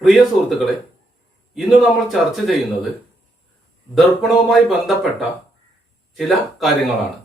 പ്രിയ സുഹൃത്തുക്കളെ ഇന്ന് നമ്മൾ ചർച്ച ചെയ്യുന്നത് ദർപ്പണവുമായി ബന്ധപ്പെട്ട ചില കാര്യങ്ങളാണ്.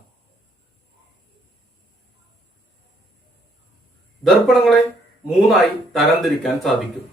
ദർപ്പണങ്ങളെ മൂന്നായി തരംതിരിക്കാൻ സാധിക്കും.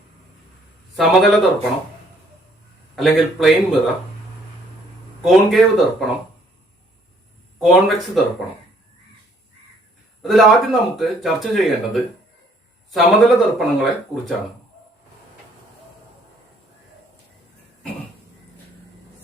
സമതല ദർപ്പണം അല്ലെങ്കിൽ പ്ലെയിൻ മിറർ കോൺകേവ് ദർപ്പണം കോൺവെക്സ് ദർപ്പണം. അതിൽ ആദ്യം നമുക്ക് ചർച്ച ചെയ്യേണ്ടത് സമതല ദർപ്പണങ്ങളെ കുറിച്ചാണ്.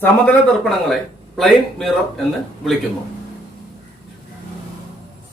സമതല ദർപ്പണങ്ങളെ പ്ലെയിൻ മിറർ എന്ന് വിളിക്കുന്നു.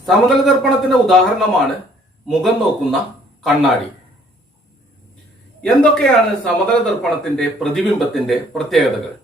സമതല ദർപ്പണത്തിന്റെ ഉദാഹരണമാണ് മുഖം നോക്കുന്ന കണ്ണാടി. എന്തൊക്കെയാണ് സമതല ദർപ്പണത്തിന്റെ പ്രതിബിംബത്തിന്റെ പ്രത്യേകതകൾ?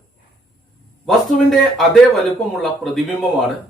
വസ്തുവിന്റെ അതേ വലുപ്പമുള്ള പ്രതിബിംബമാണ്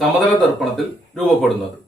സമതല ദർപ്പണത്തിൽ രൂപപ്പെടുന്നത്.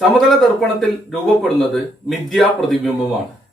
സമതല ദർപ്പണത്തിൽ രൂപപ്പെടുന്നത് മിഥ്യാ പ്രതിബിംബമാണ്.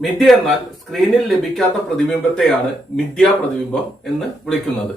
മിഥ്യ എന്നാൽ സ്ക്രീനിൽ ലഭിക്കാത്ത പ്രതിബിംബത്തെയാണ് മിഥ്യാ പ്രതിബിംബം എന്ന് വിളിക്കുന്നത്.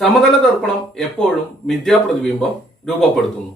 സമതല ദർപ്പണം എപ്പോഴും മിഥ്യാ പ്രതിബിംബം രൂപപ്പെടുത്തുന്നു.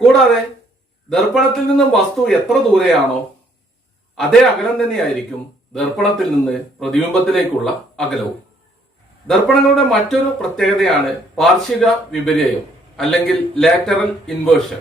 കൂടാതെ ദർപ്പണത്തിൽ നിന്നും വസ്തു എത്ര ദൂരെയാണോ അതേ അകലം തന്നെയായിരിക്കും ദർപ്പണത്തിൽ നിന്ന് പ്രതിബിംബത്തിലേക്കുള്ള അകലവും. ദർപ്പണങ്ങളുടെ മറ്റൊരു പ്രത്യേകതയാണ് പാർശ്വിക വിപര്യം അല്ലെങ്കിൽ ലാറ്ററൽ ഇൻവേർഷൻ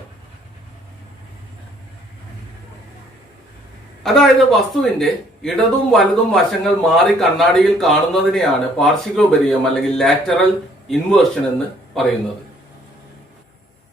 അതായത് വസ്തുവിന്റെ ഇടതും വലതും വശങ്ങൾ മാറി കണ്ണാടിയിൽ കാണുന്നതിനെയാണ് പാർശ്വിക ഉപരിയം അല്ലെങ്കിൽ ലാറ്ററൽ ഇൻവേർഷൻ എന്ന് പറയുന്നത്.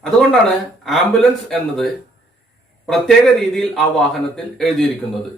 അതുകൊണ്ടാണ് ആംബുലൻസ് എന്നത് പ്രത്യേക രീതിയിൽ ആ വാഹനത്തിൽ എഴുതിയിരിക്കുന്നത്.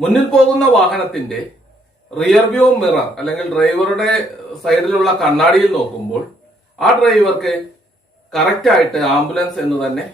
മുന്നിൽ പോകുന്ന വാഹനത്തിന്റെ റിയർ വ്യൂ മിറർ അല്ലെങ്കിൽ ഡ്രൈവറുടെ സൈഡിലുള്ള കണ്ണാടിയിൽ നോക്കുമ്പോൾ ആ ഡ്രൈവർക്ക് കറക്റ്റായിട്ട് ആംബുലൻസ് എന്ന് തന്നെ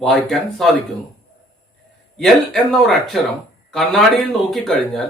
വായിക്കാൻ സാധിക്കുന്നു. എൽ എന്ന ഒരു അക്ഷരം കണ്ണാടിയിൽ നോക്കിക്കഴിഞ്ഞാൽ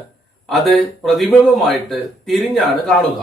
അത് പ്രതിബിംബമായിട്ട് തിരിഞ്ഞാണ് കാണുക.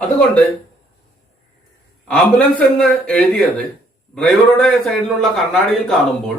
അതുകൊണ്ട് ആംബുലൻസ് എന്ന് എഴുതിയത് ഡ്രൈവറുടെ സൈഡിലുള്ള കണ്ണാടിയിൽ കാണുമ്പോൾ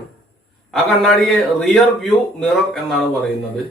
ആ കണ്ണാടിയെ റിയർ വ്യൂ മിറർ എന്നാണ് പറയുന്നത്.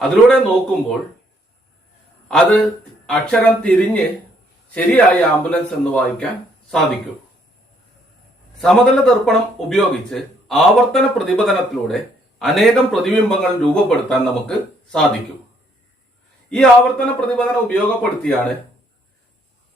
അതിലൂടെ നോക്കുമ്പോൾ അത് അക്ഷരം തിരിഞ്ഞ് ശരിയായി ആംബുലൻസ് എന്ന് വായിക്കാൻ സാധിക്കും. സമതല ദർപ്പണം ഉപയോഗിച്ച് ആവർത്തന പ്രതിപതനത്തിലൂടെ അനേകം പ്രതിബിംബങ്ങൾ രൂപപ്പെടുത്താൻ നമുക്ക് സാധിക്കും. ഈ ആവർത്തന പ്രതിപതനം ഉപയോഗപ്പെടുത്തിയാണ്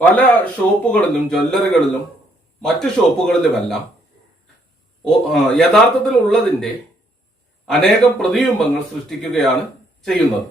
പല ഷോപ്പുകളിലും ജ്വല്ലറികളിലും മറ്റു ഷോപ്പുകളിലുമെല്ലാം യഥാർത്ഥത്തിൽ ഉള്ളതിന്റെ അനേകം പ്രതിബിംബങ്ങൾ സൃഷ്ടിക്കുകയാണ് ചെയ്യുന്നത്.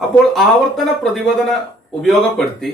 അപ്പോൾ ആവർത്തന പ്രതിപതന ഉപയോഗപ്പെടുത്തി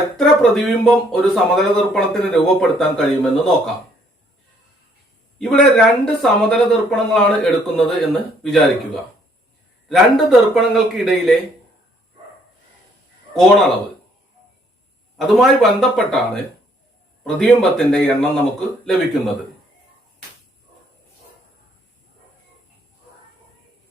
എത്ര പ്രതിബിംബം ഒരു സമതല ദർപ്പണത്തിന് രൂപപ്പെടുത്താൻ കഴിയുമെന്ന് നോക്കാം. ഇവിടെ രണ്ട് സമതല ദർപ്പണങ്ങളാണ് എടുക്കുന്നത് എന്ന് വിചാരിക്കുക. രണ്ട് ദർപ്പണങ്ങൾക്കിടയിലെ കോണളവ്. അതുമായി ബന്ധപ്പെട്ടാണ് പ്രതിബിംബത്തിന്റെ എണ്ണം നമുക്ക് ലഭിക്കുന്നത്.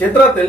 ചിത്രത്തിൽ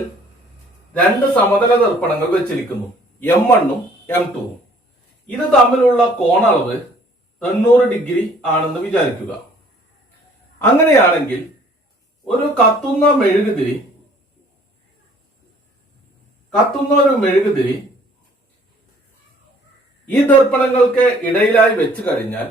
രണ്ട് സമതല ദർപ്പണങ്ങൾ വെച്ചിരിക്കുന്നു. എം വണ്ണും എം ടൂവും ഇത് തമ്മിലുള്ള കോണളവ് തൊണ്ണൂറ് ഡിഗ്രി ആണെന്ന് വിചാരിക്കുക. അങ്ങനെയാണെങ്കിൽ ഒരു കത്തുന്ന മെഴുകുതിരി കത്തുന്ന ഒരു മെഴുകുതിരി ഈ ദർപ്പണങ്ങൾക്ക് ഇടയിലായി വെച്ച് കഴിഞ്ഞാൽ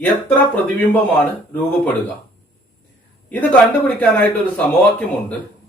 എത്ര പ്രതിബിംബമാണ് രൂപപ്പെടുക. ഇത് കണ്ടുപിടിക്കാനായിട്ട് ഒരു സമവാക്യമുണ്ട്.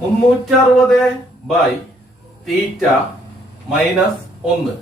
മുന്നൂറ്ററുപത് ബൈ തീറ്റ മൈനസ് ഒന്ന്.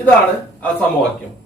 ഇതാണ് ആ സമവാക്യം.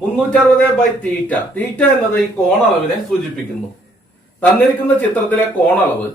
മുന്നൂറ്ററുപത് ബൈ തീറ്റ തീറ്റ എന്നത് ഈ കോണളവിനെ സൂചിപ്പിക്കുന്നു. തന്നിരിക്കുന്ന ചിത്രത്തിലെ കോണളവ്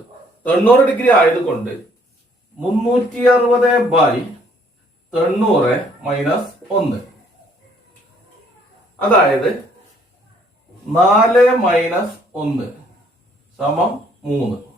തൊണ്ണൂറ് ഡിഗ്രി ആയതുകൊണ്ട് മുന്നൂറ്റി അറുപത് ബൈ തൊണ്ണൂറ് മൈനസ് ഒന്ന്. അതായത് നാല് മൈനസ് ഒന്ന് സമം മൂന്ന്.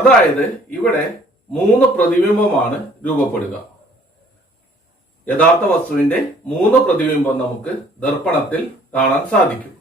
അതായത് ഇവിടെ മൂന്ന് പ്രതിബിംബമാണ് രൂപപ്പെടുക. യഥാർത്ഥ വസ്തുവിന്റെ മൂന്ന് പ്രതിബിംബം നമുക്ക് ദർപ്പണത്തിൽ കാണാൻ സാധിക്കും.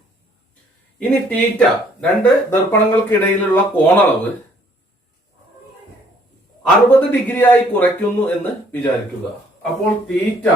ഇനി തീറ്റ രണ്ട് ദർപ്പണങ്ങൾക്കിടയിലുള്ള കോണളവ് അറുപത് ഡിഗ്രിയായി കുറയ്ക്കുന്നു എന്ന് വിചാരിക്കുക. അപ്പോൾ തീറ്റ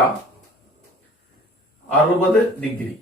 അറുപത് ഡിഗ്രി.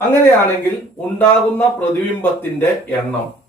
അങ്ങനെയാണെങ്കിൽ ഉണ്ടാകുന്ന പ്രതിബിംബത്തിന്റെ എണ്ണം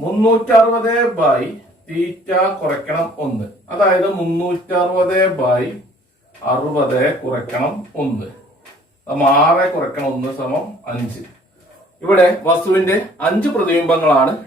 മുന്നൂറ്ററുപത് ബൈ തീറ്റ കുറയ്ക്കണം ഒന്ന്. അതായത് മുന്നൂറ്ററുപത് ബൈ അറുപത് കുറയ്ക്കണം ഒന്ന്. ആറ് കുറയ്ക്കണം ഒന്ന് സമം അഞ്ച്. ഇവിടെ വസ്തുവിന്റെ അഞ്ച് പ്രതിബിംബങ്ങളാണ്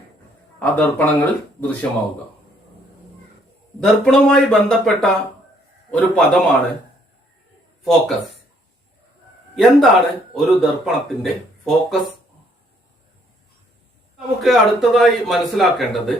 ആ ദർപ്പണങ്ങളിൽ ദൃശ്യമാവുക. ദർപ്പണവുമായി ബന്ധപ്പെട്ട ഒരു പദമാണ് ഫോക്കസ്. എന്താണ് ഒരു ദർപ്പണത്തിന്റെ ഫോക്കസ് നമുക്ക് അടുത്തതായി മനസ്സിലാക്കേണ്ടത്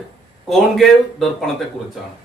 കോൺകേവ് ദർപ്പണത്തെ കുറിച്ചാണ്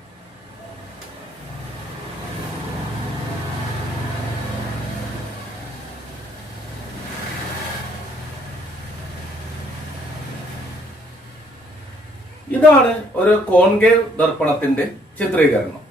ഇതാണ് ഒരു കോൺകേവ് ദർപ്പണത്തിന്റെ ചിത്രീകരണം.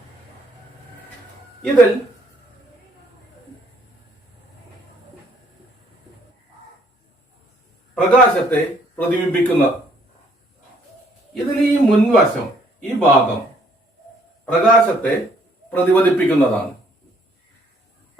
ഇതിൽ പ്രകാശത്തെ പ്രതിബിംബിക്കുന്ന. ഇതിൽ ഈ മുൻവശം ഈ ഭാഗം പ്രകാശത്തെ പ്രതിപദിപ്പിക്കുന്നതാണ്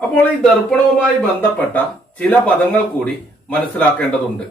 അപ്പോൾ ഈ ദർപ്പണവുമായി ബന്ധപ്പെട്ട ചില പദങ്ങൾ കൂടി മനസ്സിലാക്കേണ്ടതുണ്ട്.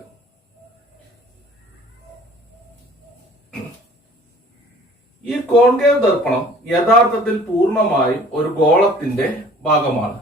ഈ കോൺകേവ് ദർപ്പണം യഥാർത്ഥത്തിൽ പൂർണമായും ഒരു ഗോളത്തിന്റെ ഭാഗമാണ്.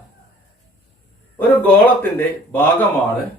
ഒരു ഗോളത്തിന്റെ ഭാഗമാണ്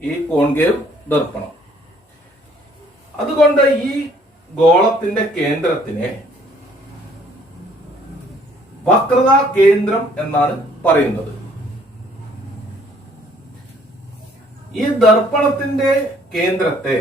ഈ കോൺകേവ് ദർപ്പണം. അതുകൊണ്ട് ഈ ഗോളത്തിന്റെ കേന്ദ്രത്തിനെ വക്രതാ കേന്ദ്രം എന്നാണ് പറയുന്നത്. ഈ ദർപ്പണത്തിന്റെ കേന്ദ്രത്തെ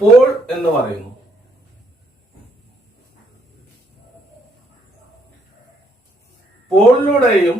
പോൾ എന്ന് പറയുന്നു. പോളിലൂടെയും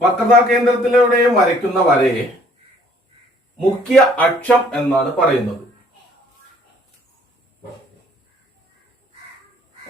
വക്രതാ കേന്ദ്രത്തിലൂടെയും വരയ്ക്കുന്ന വരയെ മുഖ്യ അക്ഷം എന്നാണ് പറയുന്നത്.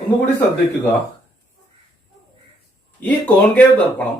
ഒന്നുകൂടി ശ്രദ്ധിക്കുക. ഈ കോൺകേവ് ദർപ്പണം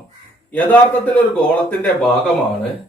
യഥാർത്ഥത്തിൽ ഒരു ഗോളത്തിന്റെ ഭാഗമാണ്.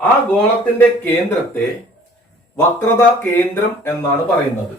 ആ ഗോളത്തിന്റെ കേന്ദ്രത്തെ വക്രത കേന്ദ്രം എന്നാണ് പറയുന്നത്.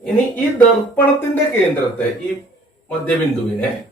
ഇനി ഈ ദർപ്പണത്തിന്റെ കേന്ദ്രത്തെ ഈ മധ്യബിന്ദുവിനെ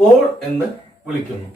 പോൾ എന്ന് വിളിക്കുന്നു.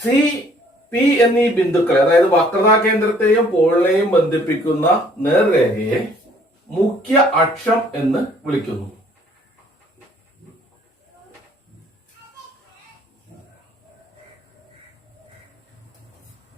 സി പി എന്നീ ബിന്ദുക്കളെ അതായത് വക്രതാ കേന്ദ്രത്തെയും പോളിനെയും ബന്ധിപ്പിക്കുന്ന നേർരേഖയെ മുഖ്യ അക്ഷം എന്ന് വിളിക്കുന്നു.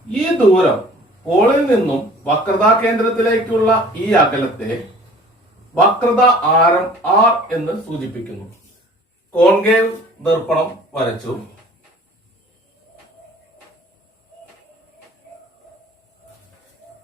ഈ ദൂരം പോളിൽ നിന്നും വക്രതാ കേന്ദ്രത്തിലേക്കുള്ള ഈ അകലത്തെ വക്രത ആരം ആർ എന്ന് സൂചിപ്പിക്കുന്നു. കോൺകേവ് ദർപ്പണം വരച്ചു.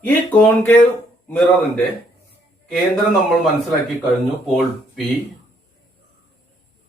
ഈ കോൺകേവ് മിററിന്റെ കേന്ദ്രം നമ്മൾ മനസ്സിലാക്കി കഴിഞ്ഞു പോൾ പി.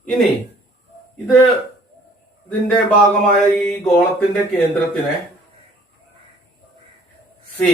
ഇനി ഇത് ഇതിന്റെ ഭാഗമായ ഈ ഗോളത്തിന്റെ കേന്ദ്രത്തിനെ സി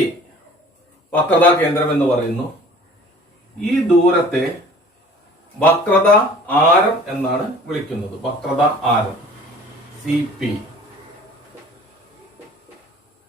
വക്രതാ കേന്ദ്രം എന്ന് പറയുന്നു. ഈ ദൂരത്തെ വക്രത ആരം എന്നാണ് വിളിക്കുന്നത്. വക്രത ആരം. സി പി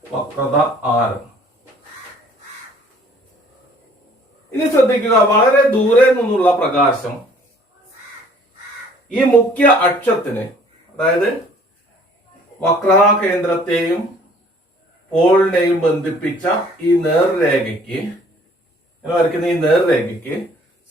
വക്രത ആരം. ഇനി ശ്രദ്ധിക്കുക വളരെ ദൂരെ നിന്നുള്ള പ്രകാശം ഈ മുഖ്യ അക്ഷത്തിന് അതായത് വക്രാകേന്ദ്രത്തെയും പോളിനെയും ബന്ധിപ്പിച്ച ഈ നേർരേഖയ്ക്ക് വരയ്ക്കുന്ന ഈ നേർരേഖയ്ക്ക്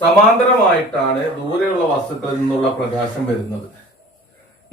സമാന്തരമായിട്ടാണ് ദൂരെയുള്ള വസ്തുക്കളിൽ നിന്നുള്ള പ്രകാശം വരുന്നത്.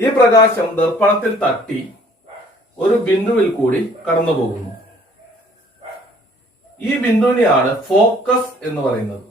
ഈ പ്രകാശം ദർപ്പണത്തിൽ തട്ടി ഒരു ബിന്ദുവിൽ കൂടി കടന്നു പോകുന്നു ഈ ബിന്ദുവിനെയാണ് ഫോക്കസ് എന്ന് പറയുന്നത്.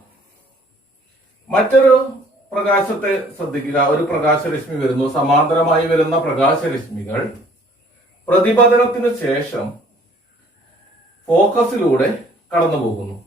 മറ്റൊരു പ്രകാശത്തെ ശ്രദ്ധിക്കുക. ഒരു പ്രകാശരശ്മി വരുന്നു. സമാന്തരമായി വരുന്ന പ്രകാശരശ്മികൾ പ്രതിപതനത്തിനു ശേഷം ഫോക്കസിലൂടെ കടന്നു പോകുന്നു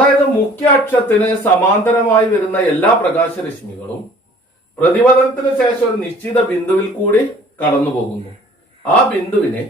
അതായത് മുഖ്യ അക്ഷത്തിന് സമാന്തരമായി വരുന്ന എല്ലാ പ്രകാശരശ്മികളും പ്രതിപതനത്തിന് ശേഷം ഒരു നിശ്ചിത ബിന്ദുവിൽ കൂടി കടന്നു പോകുന്നു ആ ബിന്ദുവിനെ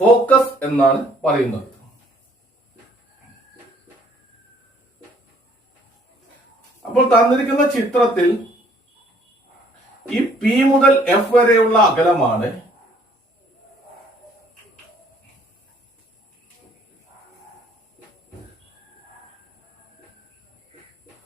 ഫോക്കസ് എന്നാണ് പറയുന്നത്. അപ്പോൾ തന്നിരിക്കുന്ന ചിത്രത്തിൽ ഈ പി മുതൽ എഫ് വരെയുള്ള അകലമാണ്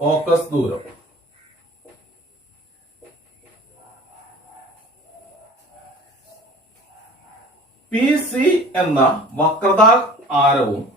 ഫോക്കസ് ദൂരം. പി സി എന്ന വക്രതാ ആരവും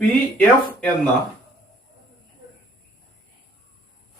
പി എഫ് എന്ന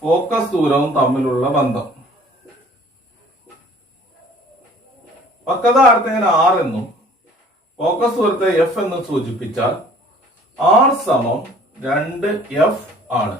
ഫോക്കസ് ദൂരവും തമ്മിലുള്ള ബന്ധം. വക്രത ആരത്തെ ഞാൻ ആർ എന്നും ഫോക്കസ് ദൂരത്തെ എഫ് എന്ന് സൂചിപ്പിച്ചാൽ ആർ സമം രണ്ട് എഫ് ആണ്.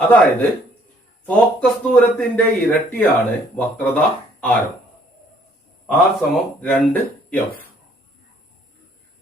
അതായത് ഫോക്കസ് ദൂരത്തിന്റെ ഇരട്ടിയാണ് വക്രത ആരം. ആർ സമം രണ്ട് എഫ്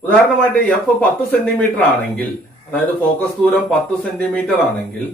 ഉദാഹരണമായിട്ട് എഫ് പത്ത് സെന്റിമീറ്റർ ആണെങ്കിൽ അതായത് ഫോക്കസ് ദൂരം പത്ത് സെന്റിമീറ്റർ ആണെങ്കിൽ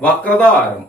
വക്രത ആരം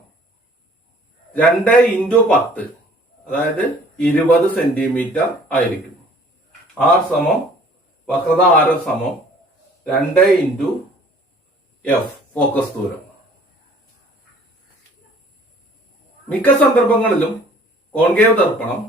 രണ്ട് ഇന്റു പത്ത് അതായത് ഇരുപത് സെന്റിമീറ്റർ ആയിരിക്കും. ആർ സമം വക്രത ആരം സമം രണ്ട് ഇന്റു എഫ് ഫോക്കസ് ദൂരം. മിക്ക സന്ദർഭങ്ങളിലും കോൺകേവ് ദർപ്പണം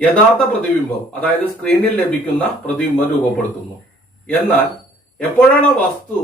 യഥാർത്ഥ പ്രതിബിംബം അതായത് സ്ക്രീനിൽ ലഭിക്കുന്ന പ്രതിബിംബം രൂപപ്പെടുത്തുന്നു. എന്നാൽ എപ്പോഴാണ് വസ്തു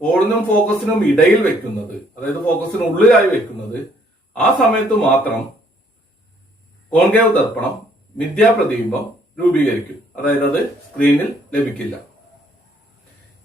പോളിനും ഫോക്കസിനും ഇടയിൽ വെക്കുന്നത് അതായത് ഫോക്കസിന് ഉള്ളിലായി വെക്കുന്നത് ആ സമയത്ത് മാത്രം കോൺകേവ് ദർപ്പണം മിഥ്യാപ്രതിബിംബം രൂപീകരിക്കും. അതായത് അത് സ്ക്രീനിൽ ലഭിക്കില്ല.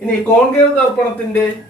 ഇനി കോൺകേവ് ദർപ്പണത്തിന്റെ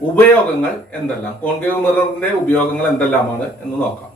ഉപയോഗങ്ങൾ എന്തെല്ലാം? കോൺകേവ് മിററിന്റെ ഉപയോഗങ്ങൾ എന്തെല്ലാമാണ് എന്ന് നോക്കാം.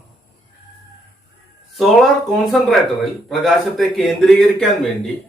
സോളാർ കോൺസെൻട്രേറ്ററിൽ പ്രകാശത്തെ കേന്ദ്രീകരിക്കാൻ വേണ്ടി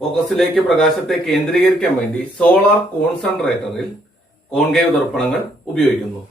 ഫോക്കസിലേക്ക് പ്രകാശത്തെ കേന്ദ്രീകരിക്കാൻ വേണ്ടി സോളാർ കോൺസെൻട്രേറ്ററിൽ കോൺകേവ് ദർപ്പണങ്ങൾ ഉപയോഗിക്കുന്നു.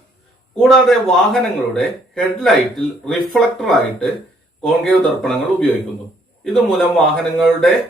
കൂടാതെ വാഹനങ്ങളുടെ ഹെഡ്ലൈറ്റിൽ റിഫ്ലക്ടർ ആയിട്ട് കോൺകേവ് ദർപ്പണങ്ങൾ ഉപയോഗിക്കുന്നു. ഇതുമൂലം വാഹനങ്ങളുടെ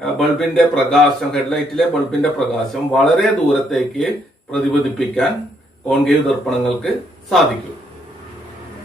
ബൾബിന്റെ പ്രകാശം ഹെഡ്ലൈറ്റിലെ ബൾബിന്റെ പ്രകാശം വളരെ ദൂരത്തേക്ക് പ്രതിഫലിപ്പിക്കാൻ കോൺകേവ് ദർപ്പണങ്ങൾക്ക് സാധിക്കും.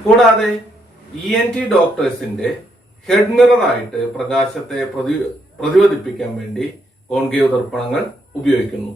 കൂടാതെ ഇ എൻ ടി ഡോക്ടേഴ്സിന്റെ ഹെഡ് മിറർ ആയിട്ട് പ്രകാശത്തെ പ്രതി പ്രതിഫലിപ്പിക്കാൻ വേണ്ടി കോൺകേവ് ദർപ്പണങ്ങൾ ഉപയോഗിക്കുന്നു.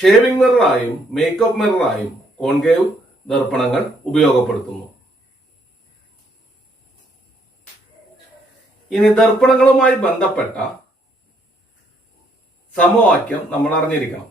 ഷേവിംഗ് മിററായും മേക്കപ്പ് മിററായും കോൺകേവ് ദർപ്പണങ്ങൾ ഉപയോഗപ്പെടുത്തുന്നു. ഇനി ദർപ്പണങ്ങളുമായി ബന്ധപ്പെട്ട സമവാക്യം നമ്മൾ അറിഞ്ഞിരിക്കണം.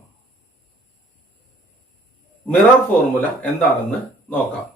മിറർ ഫോർമുല എന്താണെന്ന് നോക്കാം.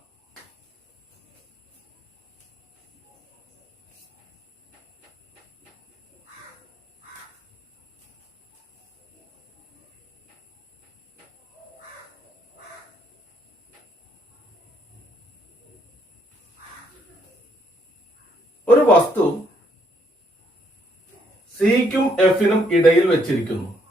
സിക്കും എഫിനും ഇടയിൽ വെച്ചിരിക്കുന്നു.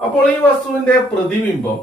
അപ്പോൾ ഈ വസ്തുവിന്റെ പ്രതിബിംബം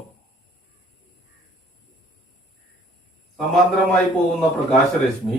സമാന്തരമായി പോകുന്ന പ്രകാശരശ്മി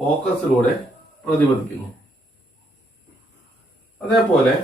ഫോക്കസിലൂടെ പ്രതിഫലിക്കുന്നു അതേപോലെ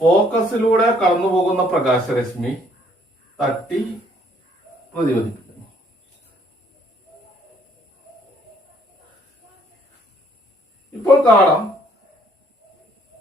ഫോക്കസിലൂടെ കടന്നുപോകുന്ന പ്രകാശരശ്മി തട്ടി പ്രതിഫലിപ്പിക്കുന്നു കാണാം.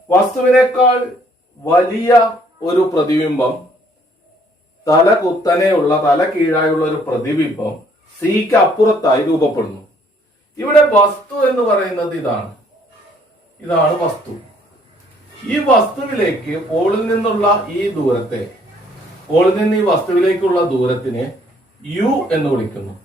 വസ്തുവിനേക്കാൾ വലിയ ഒരു പ്രതിബിംബം തല കുത്തനെയുള്ള തല കീഴായുള്ള ഒരു പ്രതിബിംബം സിക്ക് അപ്പുറത്തായി രൂപപ്പെടുന്നു. ഇവിടെ വസ്തു എന്ന് പറയുന്നത് ഇതാണ്. ഇതാണ് വസ്തു. ഈ വസ്തുവിലേക്ക് പോളിൽ നിന്നുള്ള ഈ ദൂരത്തെ പോളിൽ നിന്ന് ഈ വസ്തുവിലേക്കുള്ള ദൂരത്തിനെ യു എന്ന് വിളിക്കുന്നു.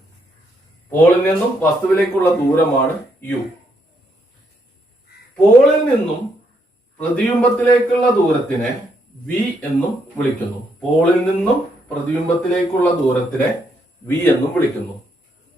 പോളിൽ നിന്നും വസ്തുവിലേക്കുള്ള ദൂരമാണ് യു. പോളിൽ നിന്നും പ്രതിബിംബത്തിലേക്കുള്ള ദൂരത്തിനെ വി എന്നും വിളിക്കുന്നു. പോളിൽ നിന്നും പ്രതിബിംബത്തിലേക്കുള്ള ദൂരത്തിനെ വി എന്നും വിളിക്കുന്നു.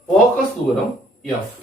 ഫോക്കസ് ദൂരം എഫ്.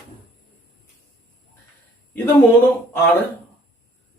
ഇത് മൂന്നും ആണ്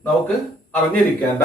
നമുക്ക് അറിഞ്ഞിരിക്കേണ്ട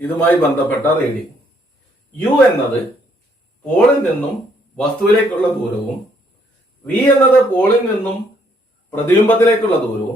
ഇതുമായി ബന്ധപ്പെട്ട റീഡിംഗ് യു എന്നത് പോളിൽ നിന്നും വസ്തുവിലേക്കുള്ള ദൂരവും വി എന്നത് പോളിൽ നിന്നും പ്രതിബിംബത്തിലേക്കുള്ള ദൂരവും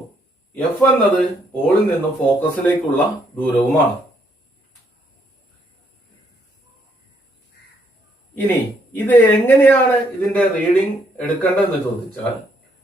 എഫ് എന്നത് പോളിൽ നിന്നും ഫോക്കസിലേക്കുള്ള ദൂരവുമാണ്. ഇനി ഇത് എങ്ങനെയാണ് ഇതിന്റെ റീഡിംഗ് എടുക്കേണ്ടതെന്ന് ചോദിച്ചാൽ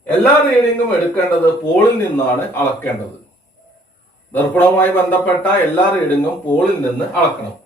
എല്ലാ റീഡിങ്ങും എടുക്കേണ്ടത് പോളിൽ നിന്നാണ് അളക്കേണ്ടത്. ദർപ്പണവുമായി ബന്ധപ്പെട്ട എല്ലാ റീഡിങ്ങും പോളിൽ നിന്ന് അളക്കണം.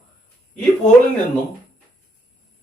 ഈ പോളിൽ നിന്നും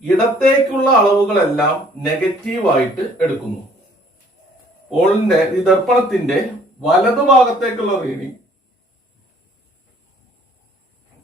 ഇടത്തേക്കുള്ള അളവുകളെല്ലാം നെഗറ്റീവായിട്ട് എടുക്കുന്നു. പോളിന്റെ ഈ ദർപ്പണത്തിന്റെ വലതുഭാഗത്തേക്കുള്ള റീഡിങ്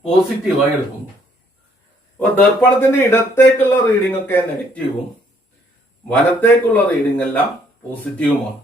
പോസിറ്റീവായി എടുക്കുന്നു. അപ്പൊ ദർപ്പണത്തിന്റെ ഇടത്തേക്കുള്ള റീഡിംഗ് ഒക്കെ നെഗറ്റീവും വലത്തേക്കുള്ള റീഡിംഗ് എല്ലാം പോസിറ്റീവുമാണ്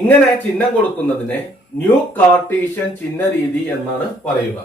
ഇങ്ങനെ ചിഹ്നം കൊടുക്കുന്നതിനെ ന്യൂ കാർട്ടീഷ്യൻ ചിഹ്ന രീതി എന്നാണ് പറയുക.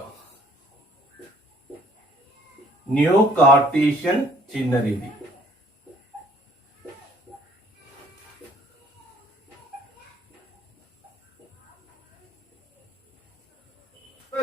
ന്യൂ കാർട്ടീഷ്യൻ ചിഹ്ന രീതി.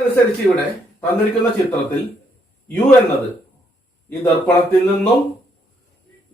അനുസരിച്ച് ഇവിടെ തന്നിരിക്കുന്ന ചിത്രത്തിൽ യു എന്നത് ഈ ദർപ്പണത്തിൽ നിന്നും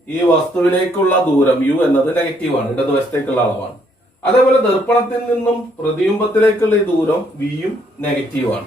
ഈ വസ്തുവിലേക്കുള്ള ദൂരം യു എന്നത് നെഗറ്റീവാണ് ഇടതുവശത്തേക്കുള്ള അളവാണ്. അതേപോലെ ദർപ്പണത്തിൽ നിന്നും പ്രതിബിംബത്തിലേക്കുള്ള ഈ ദൂരം വിയും നെഗറ്റീവാണ്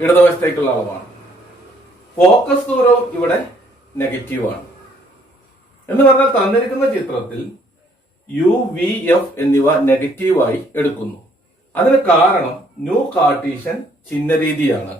ഇടതുവശത്തേക്കുള്ള അളവാണ്. ഫോക്കസ് ദൂരവും ഇവിടെ നെഗറ്റീവാണ് എന്ന് പറഞ്ഞാൽ തന്നിരിക്കുന്ന ചിത്രത്തിൽ യു വി എഫ് എന്നിവ നെഗറ്റീവായി എടുക്കുന്നു. അതിന് കാരണം ന്യൂ കാർട്ടീഷ്യൻ ചിഹ്നരീതിയാണ്.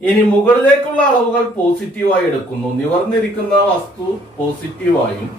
ഇനി മുകളിലേക്കുള്ള അളവുകൾ പോസിറ്റീവായി എടുക്കുന്നു. നിവർന്നിരിക്കുന്ന വസ്തു പോസിറ്റീവായും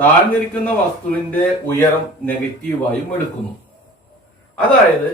താഴ്ന്നിരിക്കുന്ന വസ്തുവിന്റെ ഉയരം നെഗറ്റീവായും എടുക്കുന്നു. അതായത്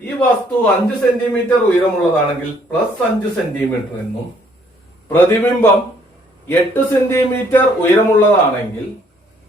ഈ വസ്തു അഞ്ച് സെന്റിമീറ്റർ ഉയരമുള്ളതാണെങ്കിൽ പ്ലസ് അഞ്ച് സെന്റിമീറ്റർ എന്നും പ്രതിബിംബം എട്ട് സെന്റിമീറ്റർ ഉയരമുള്ളതാണെങ്കിൽ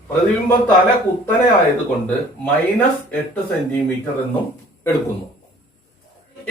പ്രതിബിംബം തല കുത്തനെ ആയതുകൊണ്ട് മൈനസ് എട്ട് സെന്റിമീറ്റർ എന്നും എടുക്കുന്നു.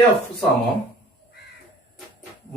എഫ് സമം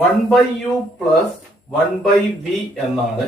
one by U plus one by V എന്നാണ്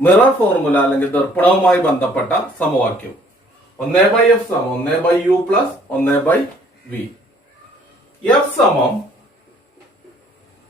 മിറർ ഫോർമുല അല്ലെങ്കിൽ ദർപ്പണവുമായി ബന്ധപ്പെട്ട സമവാക്യം. ഒന്നേ ബൈ എഫ് സമം ഒന്നേ ബൈ യു പ്ലസ് ഒന്നേ ബൈ വി. എഫ് സമം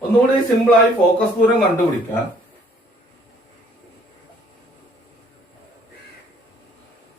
ഒന്നുകൂടി സിമ്പിളായി ഫോക്കസ് ദൂരം കണ്ടുപിടിക്കാൻ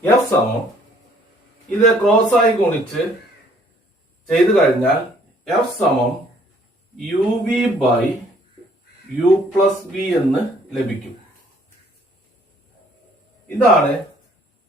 എഫ് സമം ഇത് ക്രോസ് ആയി ഗുണിച്ച് ചെയ്തു കഴിഞ്ഞാൽ എഫ് സമം U V by U plus V എന്ന് ലഭിക്കും. ഇതാണ്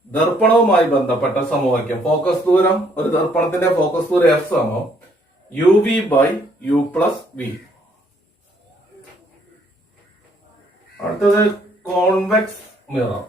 ദർപ്പണവുമായി ബന്ധപ്പെട്ട സമവാക്യം. ഫോക്കസ് ദൂരം ഒരു ദർപ്പണത്തിന്റെ ഫോക്കസ് ദൂരം എഫ് സമം U V by U plus V അടുത്തത് convex mirror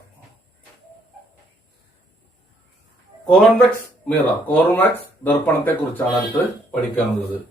convex mirror convex ദർപ്പണത്തെ കുറിച്ചാണ് അടുത്ത് പഠിക്കാനുള്ളത്.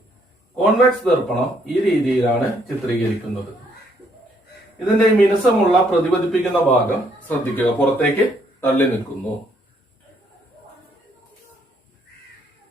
കോൺവെക്സ് ദർപ്പണം ഈ രീതിയിലാണ് ചിത്രീകരിക്കുന്നത്. ഇതിന്റെ മിനുസമുള്ള പ്രതിപദിപ്പിക്കുന്ന ഭാഗം ശ്രദ്ധിക്കുക. പുറത്തേക്ക് തള്ളി നിൽക്കുന്നു.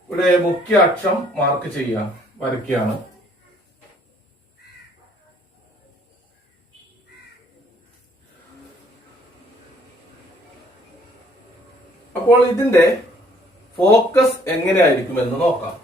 ഇവിടെ മുഖ്യ അക്ഷം മാർക്ക് ചെയ്യുക വരയ്ക്കുകയാണ്. അപ്പോൾ ഇതിന്റെ ഫോക്കസ് എങ്ങനെയായിരിക്കും എന്ന് നോക്കാം.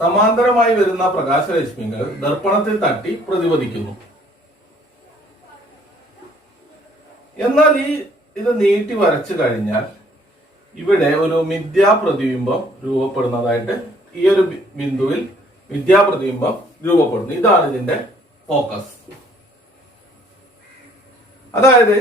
സമാന്തരമായി വരുന്ന പ്രകാശരശ്മികൾ ദർപ്പണത്തിൽ തട്ടി പ്രതിപദിക്കുന്നു എന്നാൽ ഈ ഇത് നീട്ടി വരച്ചു കഴിഞ്ഞാൽ ഇവിടെ ഒരു മിഥ്യാപ്രതിബിംബം രൂപപ്പെടുന്നതായിട്ട് ഈ ഒരു ബിന്ദുവിൽ മിഥ്യാപ്രതിബിംബം രൂപപ്പെടുന്നു. ഇതാണ് ഇതിന്റെ ഫോക്കസ്. അതായത്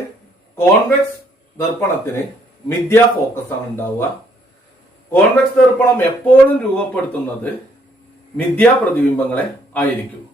കോൺവെക്സ് ദർപ്പണത്തിന് മിഥ്യാ ഫോക്കസ് ആണ് ഉണ്ടാവുക. കോൺവെക്സ് ദർപ്പണം എപ്പോഴും രൂപപ്പെടുത്തുന്നത് മിഥ്യാ പ്രതിബിംബങ്ങളെ ആയിരിക്കും.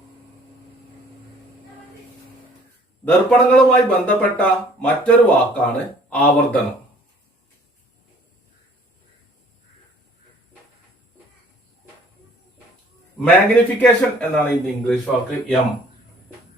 ദർപ്പണങ്ങളുമായി ബന്ധപ്പെട്ട മറ്റൊരു വാക്കാണ് ആവർത്തനം. മാഗ്നിഫിക്കേഷൻ എന്നാണ് ഇതിന്റെ ഇംഗ്ലീഷ് വാക്ക് എം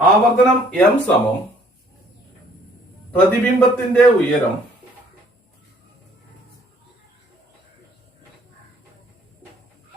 ആവർത്തനം എം സമം പ്രതിബിംബത്തിന്റെ ഉയരം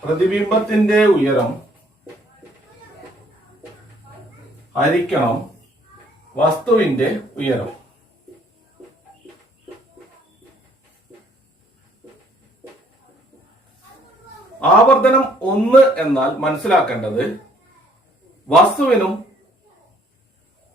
പ്രതിബിംബത്തിന്റെ ഉയരം ഹരിക്കണം വസ്തുവിന്റെ ഉയരം. ആവർത്തനം ഒന്ന് എന്നാൽ മനസ്സിലാക്കേണ്ടത് വസ്തുവിനും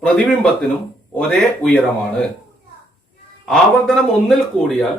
പ്രതിബിംബത്തിനും ഒരേ ഉയരമാണ്. ആവർത്തനം ഒന്നിൽ കൂടിയാൽ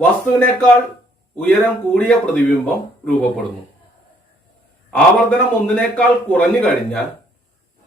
വസ്തുവിനേക്കാൾ ഉയരം കൂടിയ പ്രതിബിംബം രൂപപ്പെടുന്നു. ആവർത്തനം ഒന്നിനേക്കാൾ കുറഞ്ഞു കഴിഞ്ഞാൽ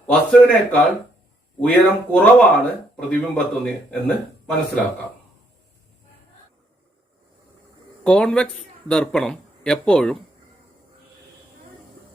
വസ്തുവിനേക്കാൾ ഉയരം കുറവാണ് പ്രതിബിംബത്തിന് എന്ന് മനസ്സിലാക്കാം. കോൺവെക്സ് ദർപ്പണം എപ്പോഴും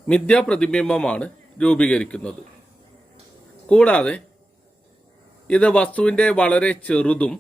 മിഥ്യാപ്രതിബിംബമാണ് രൂപീകരിക്കുന്നത്. കൂടാതെ ഇത് വസ്തുവിന്റെ വളരെ ചെറുതും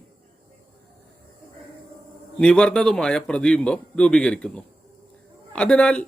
നിവർന്നതുമായ പ്രതിബിംബം രൂപീകരിക്കുന്നു. അതിനാൽ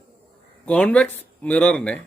കോൺവെക്സ് മിററിനെ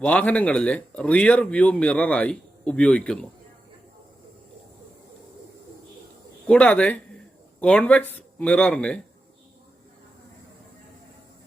വാഹനങ്ങളിലെ റിയർ വ്യൂ മിററായി ഉപയോഗിക്കുന്നു. കൂടാതെ കോൺവെക്സ് മിററിന്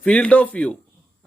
ഫീൽഡ് ഓഫ് വ്യൂ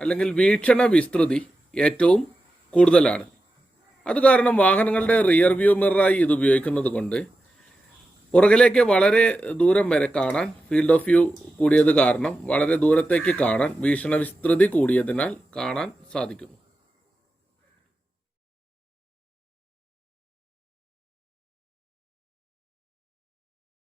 അല്ലെങ്കിൽ വീക്ഷണ വിസ്തൃതി ഏറ്റവും കൂടുതലാണ്. അത് കാരണം വാഹനങ്ങളുടെ റിയർ വ്യൂ മിററായി ഇത് ഉപയോഗിക്കുന്നത് കൊണ്ട് പുറകിലേക്ക് വളരെ ദൂരം വരെ കാണാൻ ഫീൽഡ് ഓഫ് വ്യൂ കൂടിയത് കാരണം വളരെ ദൂരത്തേക്ക് കാണാൻ വീക്ഷണ വിസ്തൃതി കൂടിയതിനാൽ കാണാൻ സാധിക്കുന്നു.